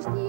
прежний.